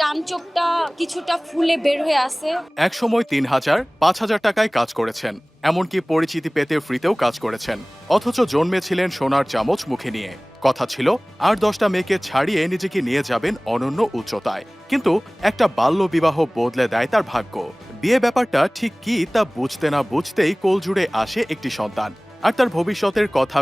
ডান চোখটা কিছুটা ফুলে বের হয়ে আসে। একসময় তিন হাজার, পাঁচ হাজার টাকায় কাজ করেছেন, এমনকি পরিচিতি পেতে ফ্রিতেও কাজ করেছেন। অথচ জন্মেছিলেন সোনার চামচ মুখে নিয়ে। কথা ছিল, আর দশটা মেয়েকে ছাড়িয়ে নিজেকে নিয়ে যাবেন অনন্য উচ্চতায়। কিন্তু একটা বাল্য বিবাহ বদলে দেয় তার ভাগ্য। বিয়ে ব্যাপারটা ঠিক কি তা বুঝতে না বুঝতেই কোল জুড়ে আসে একটি সন্তান। আর তার ভবিষ্যতের কথা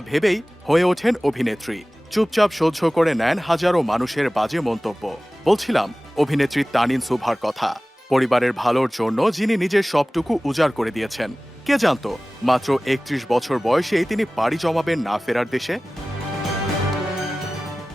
ভেবেই হয়ে ওঠেন অভিনেত্রী। চুপচাপ সহ্য করে নেন হাজারো মানুষের বাজে মন্তব্য। বলছিলাম, অভিনেত্রী তানিন সুভার কথা। পরিবারের ভালোর জন্য যিনি নিজের সবটুকু উজাড় করে দিয়েছেন। কে জানতো, মাত্র একত্রিশ বছর বয়সেই তিনি পাড়ি জমাবেন না ফেরার দেশে?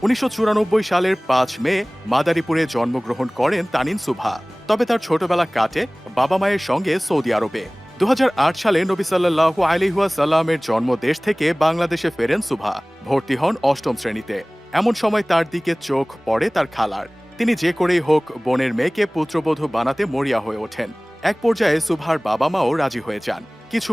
উনিশশো চুরানব্বই সালের পাঁচ মে মাদারীপুরে জন্মগ্রহণ করেন তানিন সুভা। তবে তার ছোটবেলা কাটে বাবা মায়ের সঙ্গে সৌদি আরবে। দু হাজার আট সালে নবী সাল্লাহু আলিহুয়া সাল্লামের জন্মদেশ থেকে বাংলাদেশে ফেরেন সুভা। ভর্তি হন অষ্টম শ্রেণীতে। এমন সময় তার দিকে চোখ পড়ে তার খালার। তিনি যে করেই হোক বোনের মেয়েকে পুত্রবধূ বানাতে মরিয়া হয়ে ওঠেন। এক পর্যায়ে সুভার বাবা মাও রাজি হয়ে যান। কিছু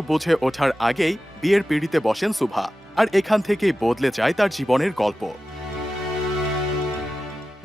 বুঝে ওঠার আগেই বিয়ের পিড়িতে বসেন সুভা আর এখান থেকেই বদলে যায় তার জীবনের গল্প।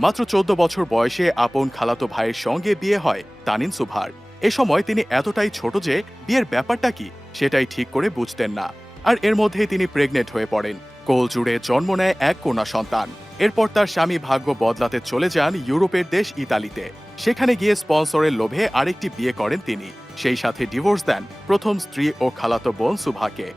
মাত্র চোদ্দ বছর বয়সে আপন খালাতো ভাইয়ের সঙ্গে বিয়ে হয় তানিন সুভার। এ সময় তিনি এতটাই ছোট যে বিয়ের ব্যাপারটা কি সেটাই ঠিক করে বুঝতেন না। আর এর মধ্যেই তিনি প্রেগনেন্ট হয়ে পড়েন। কোল জুড়ে জন্ম নেয় এক কন্যা সন্তান। এরপর তার স্বামী ভাগ্য বদলাতে চলে যান ইউরোপের দেশ ইতালিতে। সেখানে গিয়ে স্পন্সরের লোভে আরেকটি বিয়ে করেন তিনি। সেই সাথে ডিভোর্স দেন প্রথম স্ত্রী ও খালাতো বোন সুভাকে।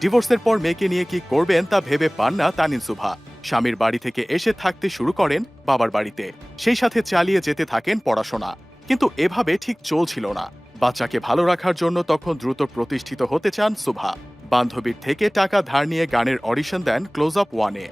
ডিভোর্সের পর মেয়েকে নিয়ে কি করবেন তা ভেবে পান না তানিন সুভা। স্বামীর বাড়ি থেকে এসে থাকতে শুরু করেন বাবার বাড়িতে। সেই সাথে চালিয়ে যেতে থাকেন পড়াশোনা। কিন্তু এভাবে ঠিক চলছিল না। বাচ্চাকে ভালো রাখার জন্য তখন দ্রুত প্রতিষ্ঠিত হতে চান সুভা। বান্ধবীর থেকে টাকা ধার নিয়ে গানের অডিশন দেন ক্লোজ আপ ওয়ানে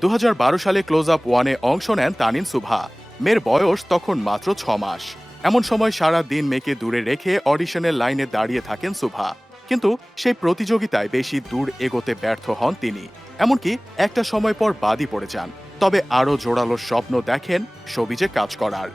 দু হাজার বারো সালে ক্লোজ আপ ওয়ানে অংশ নেন তানিন সুভা। মেয়ের বয়স তখন মাত্র ছ মাস। এমন সময় সারা দিন মেয়েকে দূরে রেখে অডিশনের লাইনে দাঁড়িয়ে থাকেন সুভা। কিন্তু সেই প্রতিযোগিতায় বেশি দূর এগোতে ব্যর্থ হন তিনি। এমনকি একটা সময় পর বাদই পড়ে যান। তবে আরও জোরালো স্বপ্ন দেখেন সবিজে কাজ করার।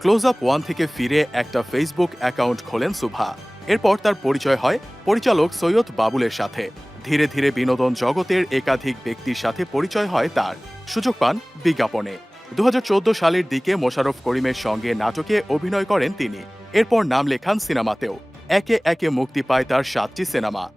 ক্লোজ আপ ওয়ান থেকে ফিরে একটা ফেসবুক অ্যাকাউন্ট খোলেন সুভা। এরপর তার পরিচয় হয় পরিচালক সৈয়দ বাবুলের সাথে। ধীরে ধীরে বিনোদন জগতের একাধিক ব্যক্তির সাথে পরিচয় হয় তার। সুযোগ পান বিজ্ঞাপনে। দু হাজার চৌদ্দ সালের দিকে মোশাররফ করিমের সঙ্গে নাটকে অভিনয় করেন তিনি। এরপর নাম লেখান সিনেমাতেও। একে একে মুক্তি পায় তার সাতটি সিনেমা।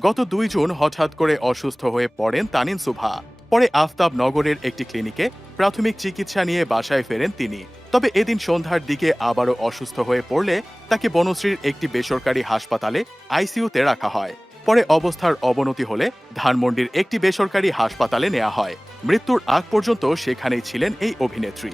গত দুই জুন হঠাৎ করে অসুস্থ হয়ে পড়েন তানিন সুভা। পরে আফতাব নগরের একটি ক্লিনিকে প্রাথমিক চিকিৎসা নিয়ে বাসায় ফেরেন তিনি। তবে এদিন সন্ধ্যার দিকে আবারও অসুস্থ হয়ে পড়লে তাকে বনশ্রীর একটি বেসরকারি হাসপাতালে, আইসিইউতে রাখা হয়। পরে অবস্থার অবনতি হলে ধানমন্ডির একটি বেসরকারি হাসপাতালে নেওয়া হয়। মৃত্যুর আগ পর্যন্ত সেখানেই ছিলেন এই অভিনেত্রী।